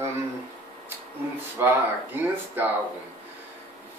Ähm, und zwar ging es darum,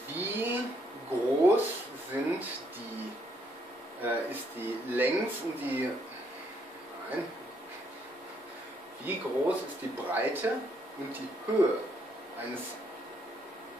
wie groß sind die, äh, ist die Längs- und die, nein, wie groß ist die Breite und die Höhe eines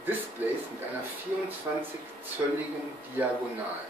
Displays mit einer 24-zölligen Diagonal.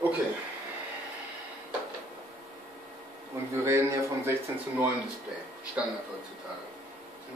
Okay. Und wir reden hier vom 16 zu 9 Display, Standard heutzutage.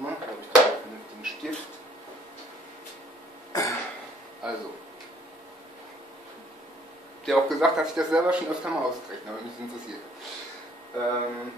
Mal, da habe ich da einen vernünftigen Stift. Also. Der auch gesagt hat, dass ich das selber schon öfter mal ausgerechnet habe, mich interessiert. Ähm,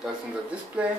Das ist unser Display.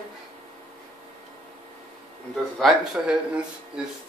Und das Seitenverhältnis ist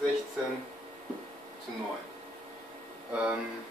16 zu 9. Ähm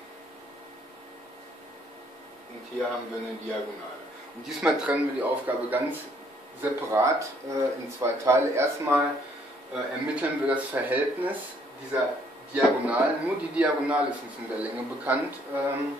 und hier haben wir eine Diagonale. Und diesmal trennen wir die Aufgabe ganz separat äh, in zwei Teile. Erstmal äh, ermitteln wir das Verhältnis dieser Diagonalen, nur die Diagonale ist uns in der Länge bekannt, ähm,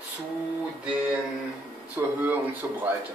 zu den zur Höhe und zur Breite.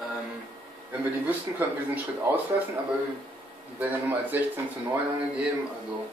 Ähm, wenn wir die wüssten, könnten wir diesen Schritt auslassen, aber die werden ja nun mal als 16 zu 9 angegeben, also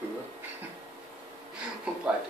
Höhe und Breite.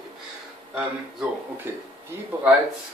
Ähm, so, okay. Wie bereits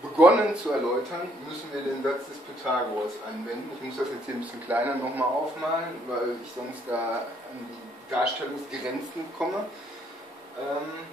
begonnen zu erläutern, müssen wir den Satz des Pythagoras anwenden. Ich muss das jetzt hier ein bisschen kleiner nochmal aufmalen, weil ich sonst da an die Darstellungsgrenzen komme. Ähm,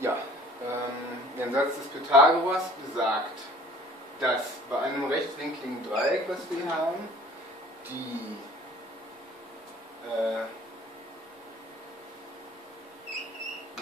ja, ähm, der Satz des Pythagoras besagt, dass bei einem rechtwinkligen Dreieck, was wir haben, die äh,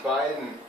beiden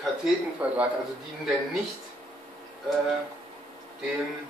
Kathetenquadrate, also die denn nicht äh, dem,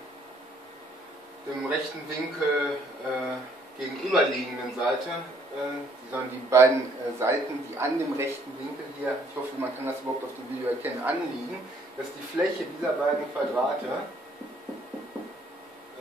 dem rechten Winkel äh, gegenüberliegenden Seite äh, sondern die beiden äh, Seiten, die an dem rechten Winkel hier, ich hoffe, man kann das überhaupt auf dem Video erkennen, anliegen, dass die Fläche dieser beiden Quadrate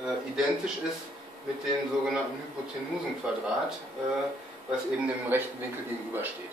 äh, identisch ist mit dem sogenannten Hypotenusenquadrat, äh, was eben dem rechten Winkel gegenübersteht.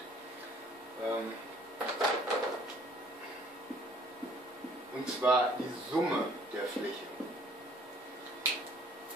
Ähm, und zwar die Summe der Fläche.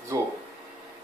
So,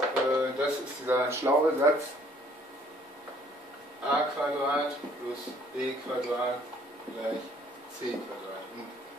äh, das ist dieser schlaue Satz, a plus b gleich c. Und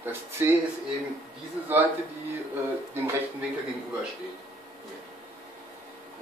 das c ist eben diese Seite, die äh, dem rechten Winkel gegenübersteht.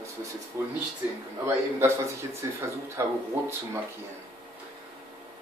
Dass wir es jetzt wohl nicht sehen können, aber eben das, was ich jetzt hier versucht habe, rot zu markieren.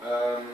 Ähm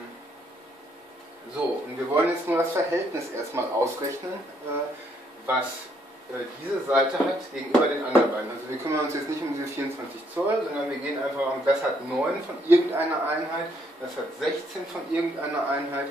so, und wir wollen jetzt nur das Verhältnis erstmal ausrechnen, äh, was äh, diese Seite hat gegenüber den anderen beiden. Also wir kümmern uns jetzt nicht um diese 24 Zoll, sondern wir gehen einfach um, das hat 9 von irgendeiner Einheit, das hat 16 von irgendeiner Einheit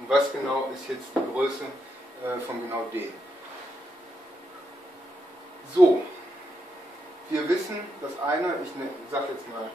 und was genau ist jetzt die Größe äh, von genau dem. So, wir wissen, das eine, ich ne, sage jetzt mal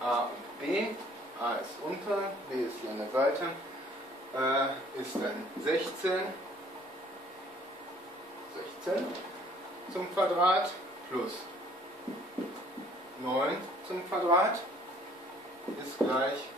A und B, A ist unter, B ist hier an der Seite, äh, ist dann 16 16 zum Quadrat plus 9 zum Quadrat ist gleich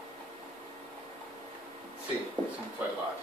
c zum Quadrat.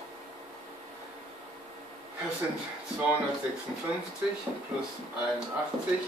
Das sind 256 plus 81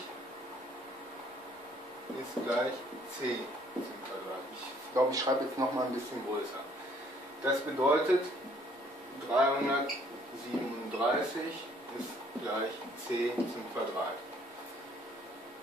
ist gleich c zum Quadrat. Ich glaube, ich schreibe jetzt noch mal ein bisschen größer. Das bedeutet 337 ist gleich c zum Quadrat.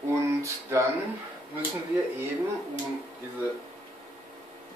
Und dann müssen wir eben, um diese,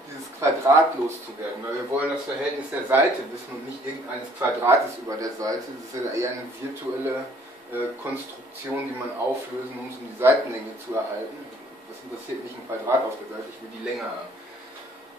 dieses Quadrat loszuwerden, weil wir wollen das Verhältnis der Seite wissen und nicht irgendeines Quadrates über der Seite, das ist ja eher eine virtuelle Konstruktion, die man auflösen muss, um die Seitenlänge zu erhalten. Das interessiert nicht ein Quadrat auf der Seite, ich will die Länge haben.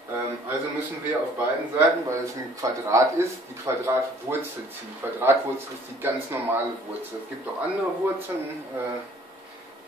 Ähm, also müssen wir auf beiden Seiten, weil es ein Quadrat ist, die Quadratwurzel ziehen. Quadratwurzel ist die ganz normale Wurzel. Es gibt auch andere Wurzeln, äh,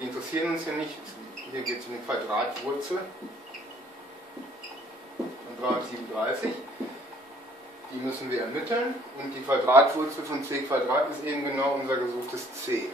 die interessieren uns hier nicht. Hier geht es um die Quadratwurzel von 337. Die müssen wir ermitteln und die Quadratwurzel von c Quadrat ist eben genau unser gesuchtes c.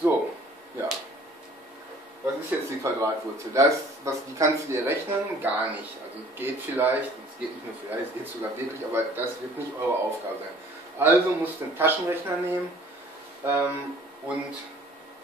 So, ja. was ist jetzt die Quadratwurzel? Das, was, die kannst du dir rechnen? Gar nicht. Also geht vielleicht, es geht nicht nur vielleicht, es geht sogar wirklich, aber das wird nicht eure Aufgabe sein. Also musst du einen Taschenrechner nehmen ähm, und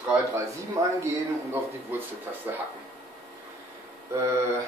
337 eingeben und auf die Wurzeltaste hacken. Äh,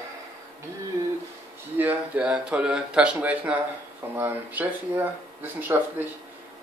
hier der tolle Taschenrechner von meinem Chef hier, wissenschaftlich,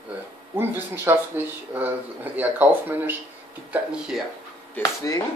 äh, unwissenschaftlich, äh, eher kaufmännisch, gibt das nicht her. Deswegen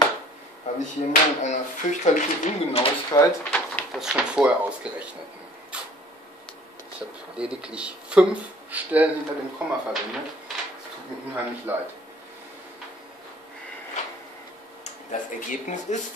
habe ich hier mal mit einer fürchterlichen Ungenauigkeit das schon vorher ausgerechnet. Ich habe lediglich fünf Stellen hinter dem Komma verwendet. Das tut mir unheimlich leid. Das Ergebnis ist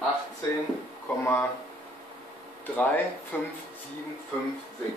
18,35756.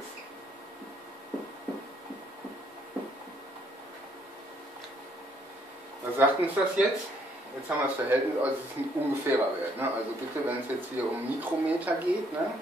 Was sagt uns das jetzt? Jetzt haben wir das Verhältnis, also es ist ein ungefährer Wert. Ne? Also bitte, wenn es jetzt hier um Mikrometer geht, ne?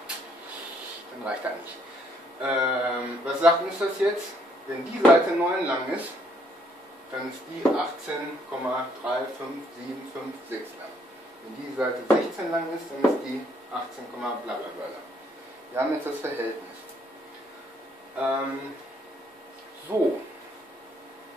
dann reicht das nicht. Ähm, was sagt uns das jetzt? Wenn die Seite 9 lang ist, dann ist die 18,35756 lang. Wenn die Seite 16 lang ist, dann ist die 18, bla bla bla. Wir haben jetzt das Verhältnis. Ähm, so,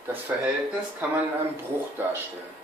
das Verhältnis kann man in einem Bruch darstellen.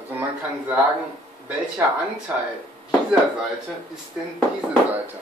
Also man kann sagen, welcher Anteil dieser Seite ist denn diese Seite?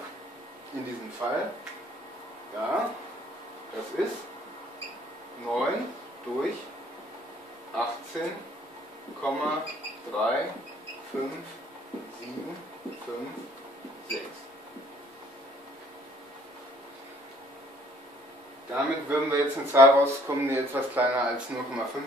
In diesem Fall, ja, das ist 9 durch 18,3 5, 7, 5, 6. Damit würden wir jetzt eine Zahl rauskommen, die etwas kleiner als 0,5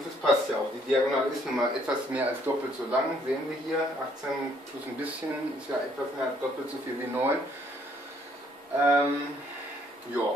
ist. Passt ja auch. Die Diagonale ist nun mal etwas mehr als doppelt so lang. Sehen wir hier. 18 plus ein bisschen ist ja etwas mehr als doppelt so viel wie 9. Ähm, ja.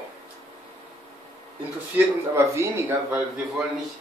Interessiert uns aber weniger, weil wir wollen nicht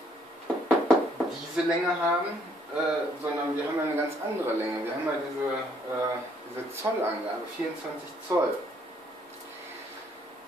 diese Länge haben, äh, sondern wir haben ja eine ganz andere Länge. Wir haben ja diese, äh, diese Zollangabe, 24 Zoll.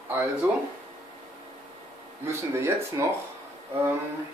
Also müssen wir jetzt noch ähm,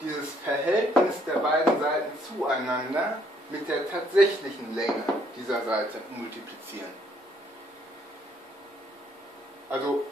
dieses Verhältnis der beiden Seiten zueinander mit der tatsächlichen Länge dieser Seite multiplizieren. Also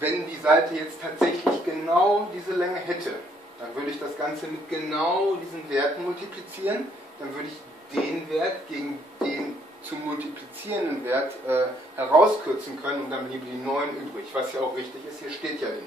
wenn die Seite jetzt tatsächlich genau diese Länge hätte, dann würde ich das Ganze mit genau diesen Werten multiplizieren. Dann würde ich den Wert gegen den zu multiplizierenden Wert äh, herauskürzen können und dann bliebe die 9 übrig, was ja auch richtig ist, hier steht ja die 9.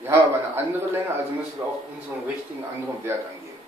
Wir haben aber eine andere Länge, also müssen wir auch unseren richtigen anderen Wert angeben.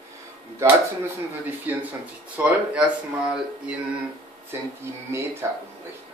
Und dazu müssen wir die 24 Zoll erstmal in Zentimeter umrechnen.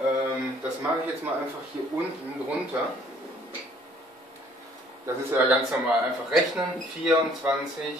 Ähm, das mache ich jetzt mal einfach hier unten drunter. Das ist ja ganz normal. Einfach rechnen. 24. Äh,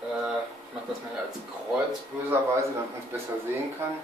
ich mache das mal hier als Kreuz böserweise, damit man es besser sehen kann.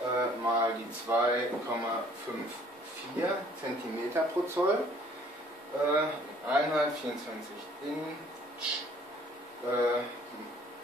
Äh, mal die 2,54 cm pro Zoll. Äh, Einheit 24 Inch äh,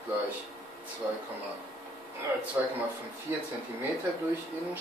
gleich 2,54 cm durch Inch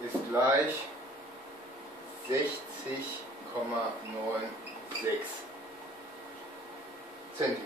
ist gleich 60,9 6 cm.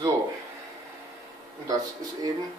So, und das ist eben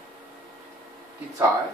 die Zahl,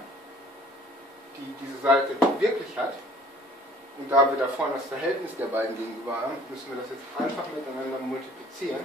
die diese Seite wirklich hat. Und da wir da vorne das Verhältnis der beiden gegenüber haben, müssen wir das jetzt einfach miteinander multiplizieren.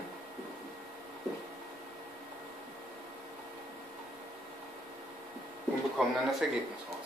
Und bekommen dann das Ergebnis raus.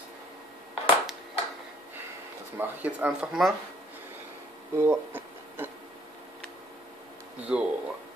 Das mache ich jetzt einfach mal. So,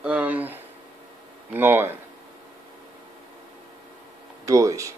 ähm, 9 durch.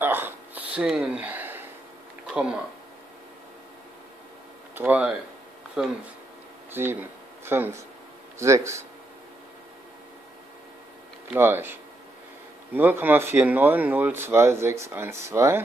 18, 3, 5, 7, 5, 6 gleich. 0,49026112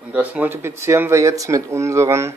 und das multiplizieren wir jetzt mit unseren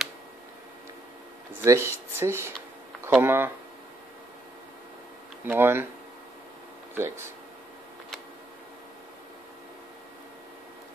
60,96.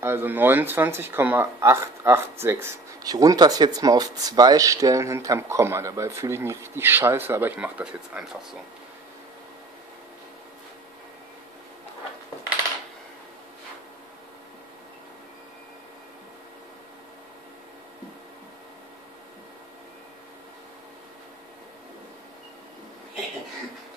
Also 29,886. Ich rund das jetzt mal auf zwei Stellen hinterm Komma. Dabei fühle ich mich richtig scheiße, aber ich mache das jetzt einfach so.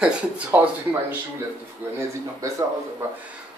Das sieht so aus wie meine Schulhefte früher. Ne, sieht noch besser aus, aber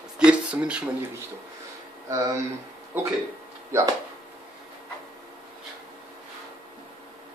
es geht zumindest schon mal in die Richtung. Ähm, okay, ja.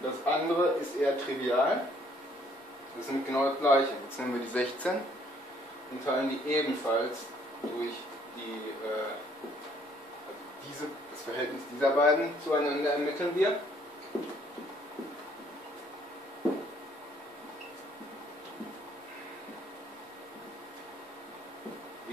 Das andere ist eher trivial. Das ist genau das gleiche. Jetzt nehmen wir die 16 und teilen die ebenfalls durch die, äh, also diese, das Verhältnis dieser beiden zueinander ermitteln wir.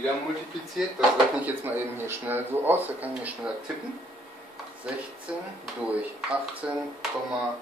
Wieder multipliziert. Das rechne ich jetzt mal eben hier schnell so aus, da kann ich hier schneller tippen. 16 durch 18,35756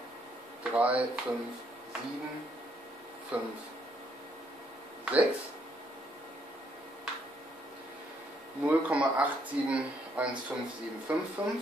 0,871555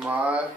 mal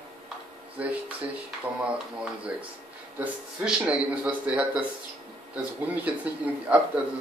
60,96. Das Zwischenergebnis, was der hat, das, das runde ich jetzt nicht irgendwie ab. Also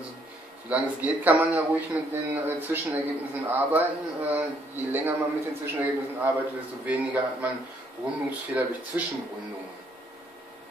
Solange es geht, kann man ja ruhig mit den äh, Zwischenergebnissen arbeiten. Äh, je länger man mit den Zwischenergebnissen arbeitet, desto weniger hat man Rundungsfehler durch Zwischenrundungen.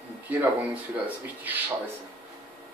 Und jeder Rundungsfehler ist richtig scheiße.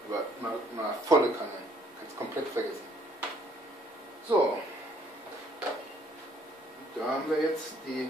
Aber mal, mal volle Kanne. Kannst komplett vergessen. So. Da haben wir jetzt die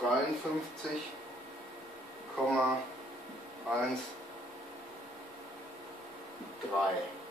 53,13.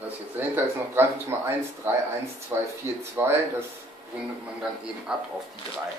Das, das jetzt dahinter ist noch 3,131,242. Das rundet man dann eben ab auf die 3.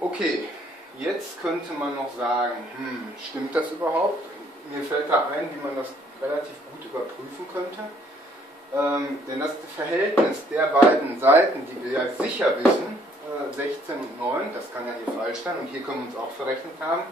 Okay, jetzt könnte man noch sagen, hm, stimmt das überhaupt? Mir fällt da ein, wie man das relativ gut überprüfen könnte. Ähm, denn das Verhältnis der beiden Seiten, die wir ja sicher wissen, äh, 16 und 9, das kann ja hier falsch sein und hier können wir uns auch verrechnet haben,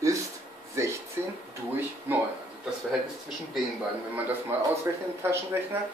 ist 16 durch 9. Also das Verhältnis zwischen den beiden. Wenn man das mal ausrechnet im Taschenrechner,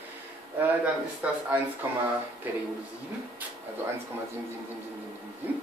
äh, dann ist das 1, Periode 7, also 1,777777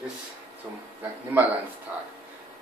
bis zum St. Nimmerleinstag.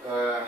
Äh,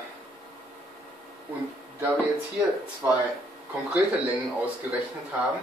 und da wir jetzt hier zwei konkrete Längen ausgerechnet haben,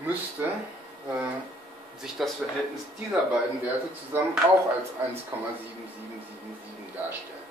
müsste äh, sich das Verhältnis dieser beiden Werte zusammen auch als 1,7777 darstellen.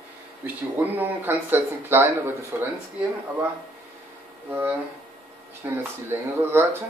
Durch die Rundung kann es jetzt eine kleinere Differenz geben, aber äh, ich nehme jetzt die längere Seite,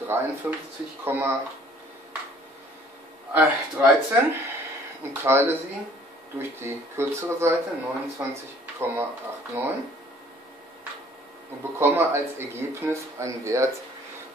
53,13 und teile sie durch die kürzere Seite, 29,89 und bekomme als Ergebnis einen Wert,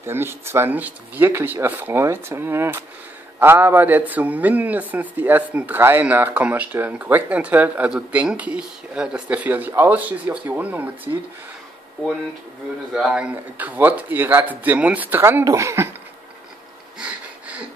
der mich zwar nicht wirklich erfreut, hm, aber der zumindest die ersten drei Nachkommastellen korrekt enthält. Also denke ich, äh, dass der Fehler sich ausschließlich auf die Rundung bezieht und würde sagen, quod erat demonstrandum.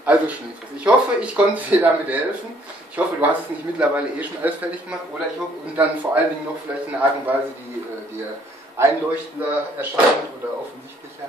Also Schneefriss. Ich hoffe, ich konnte dir damit helfen. Ich hoffe, du hast es nicht mittlerweile eh schon alles fertig gemacht. Oder ich hoffe, und dann vor allen Dingen noch vielleicht in einer Art und Weise, die äh, dir einleuchtender erscheint oder offensichtlicher.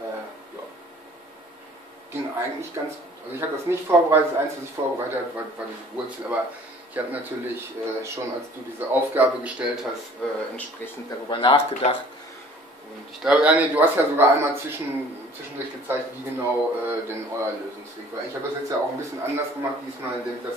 Äh, ja. Ging eigentlich ganz gut. Also ich habe das nicht vorbereitet, das Einzige, was ich vorbereitet habe, war, war diese Wurzel, aber ich habe natürlich äh, schon, als du diese Aufgabe gestellt hast, äh, entsprechend darüber nachgedacht. Und ich glaube, ja, du hast ja sogar einmal zwischen, zwischendurch gezeigt, wie genau äh, denn euer Lösungsweg war. Ich habe das jetzt ja auch ein bisschen anders gemacht diesmal, indem ich das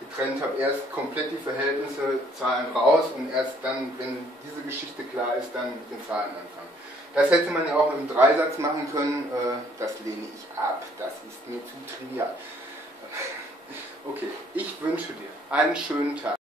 getrennt habe. Erst komplett die Verhältnisse, Zahlen raus und erst dann, wenn diese Geschichte klar ist, dann mit den Zahlen anfangen. Das hätte man ja auch mit einem Dreisatz machen können. Äh, das lehne ich ab. Das ist mir zu trivial. Okay, ich wünsche dir einen schönen Tag.